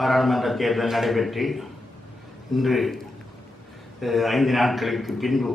பாராளுமன்ற தேர்தல் நடைபெற்று இன்று ஐந்து நாட்களுக்கு பின்பு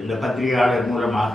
இந்த பத்திரிகையாளர் மூலமாக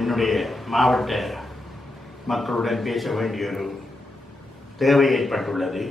என்னுடைய மாவட்ட மக்களுடன் பேச வேண்டிய ஒரு தேவை ஏற்பட்டுள்ளது.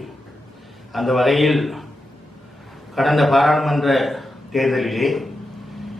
அந்த வகையில் கடந்த பாராளுமன்ற தேர்தலிலே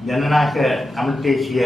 ஜனநாயக தமிழ் தேசிய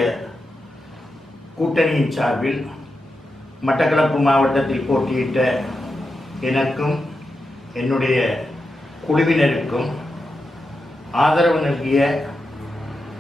கூட்டணியின் சார்பில் மட்டக்களப்பு மாவட்டத்தில் போட்டியிட்ட எனக்கும் என்னுடைய குழுவினருக்கும் ஆதரவு நல்கிய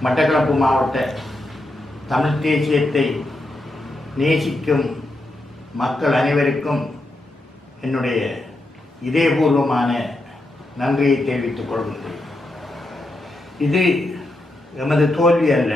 மட்டக்களப்பு மாவட்ட தமிழ் தேசியத்தை நேசிக்கும் மக்கள் அனைவருக்கும் என்னுடைய இதயபூர்வமான நன்றியை தெரிவித்துக் கொள்கின்றேன். இது எமது தோல்வி அல்ல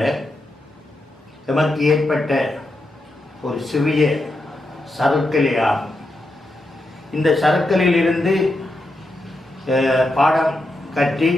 எமக்கு ஏற்பட்ட ஒரு சிறிய சறுக்கலே இந்த சறுக்கலில் இருந்து பாடம் கற்றி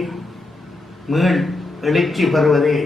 மீள் எழுச்சி பெறுவதே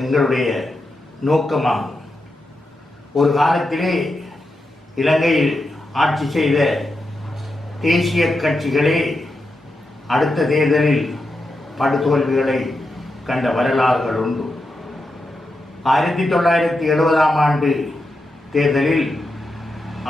எங்களுடைய நோக்கமாகும். ஒரு காலத்திலே இலங்கையில் ஆட்சி செய்த தேசிய கட்சிகளே அடுத்த தேர்தலில் படுதோல்விகளை கண்ட வரலாறுகள் உண்டு. ஆயிரத்தி தொள்ளாயிரத்தி எழுபதாம் ஆண்டு தேர்தலில்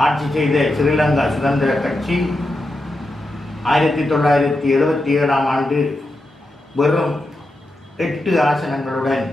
ஆட்சி செய்த ஸ்ரீலங்கா சுதந்திர கட்சி ஆயிரத்தி தொள்ளாயிரத்தி எழுபத்தி ஏழாம் ஆண்டு வெறும் எட்டு ஆசனங்களுடன்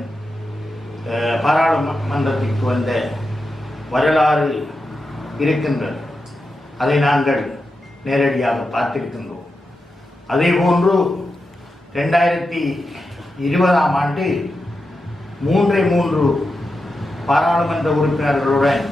பாராளுமன்றத்திற்கு வந்த வரலாறு இருக்கின்றது. அதை நாங்கள் நேரடியாக பார்த்திருக்கின்றோம். அதே போன்று ரெண்டாயிரத்தி இருபதாம் ஆண்டு மூன்றை மூன்று பாராளுமன்ற உறுப்பினர்களுடன்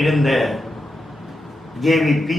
இருந்த ஜேவிபி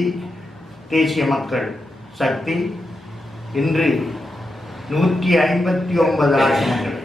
தேசிய மக்கள் சக்தி இன்று நூற்றி ஐம்பத்தி ஒன்பது ஆசனங்கள்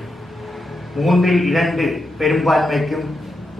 மூன்றில் இரண்டு பெரும்பான்மைக்கும்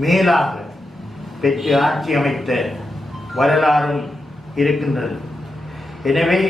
மேலாக பெற்று ஆட்சி அமைத்த வரலாறும் இருக்கின்றது. எனவே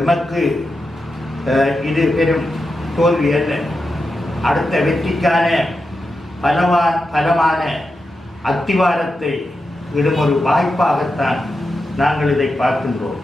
எமக்கு இது பெரும் தோல்வி அல்ல. அடுத்த வெற்றிக்கான பலவா பலமான அத்திவாரத்தை விடும் ஒரு வாய்ப்பாகத்தான் நாங்கள் இதை பார்க்கின்றோம்.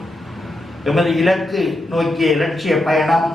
எமது இலக்கு நோக்கிய இலட்சிய பயணம்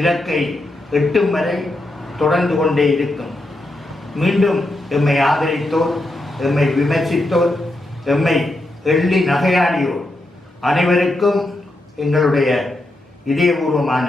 இலக்கை எட்டும் வரை தொடர்ந்து கொண்டே இருக்கும். மீண்டும் எம்மை ஆதரித்தோர் எம்மை விமர்சித்தோர் எம்மை எள்ளி நகையாடியோர் அனைவருக்கும் எங்களுடைய இதயபூர்வமான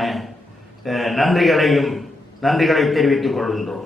நன்றிகளையும் நன்றிகளை தெரிவித்துக் கொள்கின்றோம்.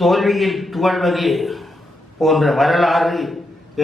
தோல்வியில் துவழ்வது போன்ற வரலாறு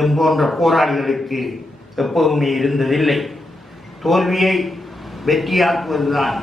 எம்போன்ற போராளிகளுக்கு எப்போதுமே இருந்ததில்லை. தோல்வியை வெற்றியாக்குவதுதான்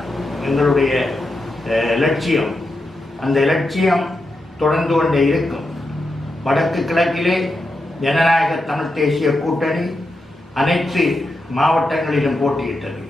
எங்களுடைய லட்சியம். அந்த லட்சியம் தொடர்ந்து கொண்டே இருக்கும். வடக்கு கிழக்கிலே ஜனநாயக தமிழ் தேசிய கூட்டணி அனைத்து மாவட்டங்களிலும் போட்டியிட்டது.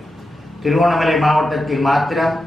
திருவண்ணாமலை மாவட்டத்தில் மாத்திரம்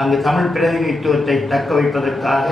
அங்கு தமிழ் பிரதிநிதித்துவத்தை தக்க வைப்பதற்காக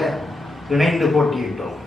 இணைந்து போட்டியிட்டோம்.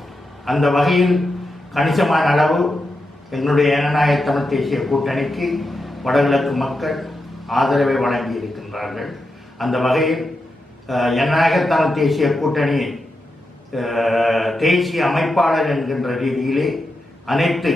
அந்த வகையில் கணிசமான அளவு எங்களுடைய ஜனநாயக தமிழ் தேசிய கூட்டணிக்கு வடகிழக்கு மக்கள் ஆதரவை வழங்கி இருக்கின்றார்கள். அந்த வகையில் அஹ், ஜனநாயக தமிழ் தேசிய கூட்டணி தேசிய அமைப்பாளர் என்கின்ற ரீதியிலே அனைத்து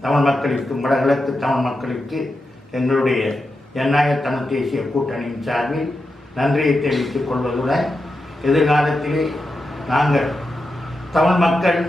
தமிழ் மக்களுக்கும் வடகிழக்கு தமிழ் மக்களுக்கு எங்களுடைய ஜனநாயக தமிழ் தேசிய கூட்டணியின் சார்பில் நன்றியை தெரிவித்துக் கொள்வதுடன் எதிர்காலத்திலே நாங்கள் தமிழ் மக்கள்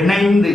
இணைந்து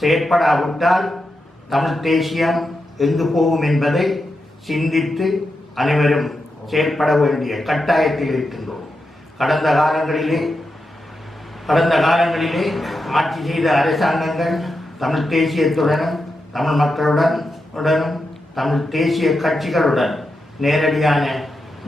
செயற்படாவிட்டால் தமிழ் தேசியம் எங்கு போகும் என்பதை சிந்தித்து அனைவரும் செயற்பட வேண்டிய கட்டாயத்தில் இருக்கின்றோம். கடந்த காலங்களிலே கடந்த காலங்களிலே ஆட்சி செய்த அரசாங்கங்கள் தமிழ் தேசியத்துடனும் தமிழ் மக்களுடன் உடனும் தமிழ் தேசிய கட்சிகளுடன் நேரடியான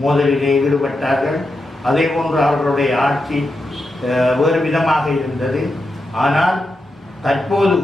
மோதலிலே ஈடுபட்டார்கள். அதே போன்று அவர்களுடைய ஆட்சி வேறு விதமாக இருந்தது. ஆனால் தற்போது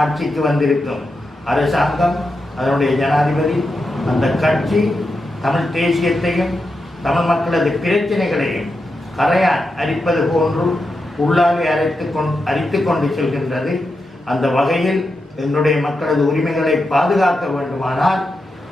ஆட்சிக்கு வந்திருக்கும் அரசாங்கம் அதனுடைய ஜனாதிபதி அந்த கட்சி தமிழ் தேசியத்தையும் தமிழ் மக்களது பிரச்சனைகளையும் கரையான் அரிப்பது போன்று உள்ளாகவே அரைத்து கொண் அரித்து கொண்டு செல்கின்றது. அந்த வகையில் எங்களுடைய மக்களது உரிமைகளை பாதுகாக்க வேண்டுமானால்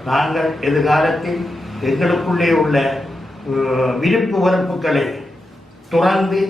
நாங்கள் எதிர்காலத்தில் எங்களுக்குள்ளே உள்ள விருப்பு வெறுப்புகளை துறந்து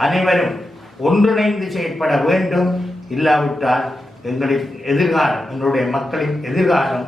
அனைவரும் ஒன்றிணைந்து செயற்பட வேண்டும். இல்லாவிட்டால் எங்களின் எதிர்காலம் எங்களுடைய மக்களின் எதிர்காலம்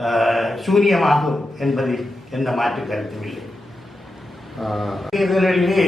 ஆஹ், சூனியமாகும் என்பதில் எந்த மாற்று கருத்தும் இல்லை. தேர்தலிலே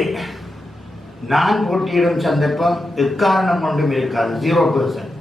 நான் போட்டியிடும் சந்தர்ப்பம் எக்காரணம் ஒன்றும் இருக்காது ஜீரோ பெர்சன்ட்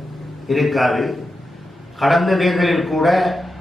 இருக்காது. கடந்த தேர்தலில் கூட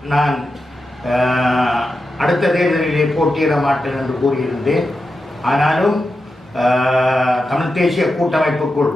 நான் அடுத்த தேர்தலிலே போட்டியிட மாட்டேன் என்று கூறியிருந்தேன். ஆனாலும் தமிழ் தேசிய கூட்டமைப்புக்குள்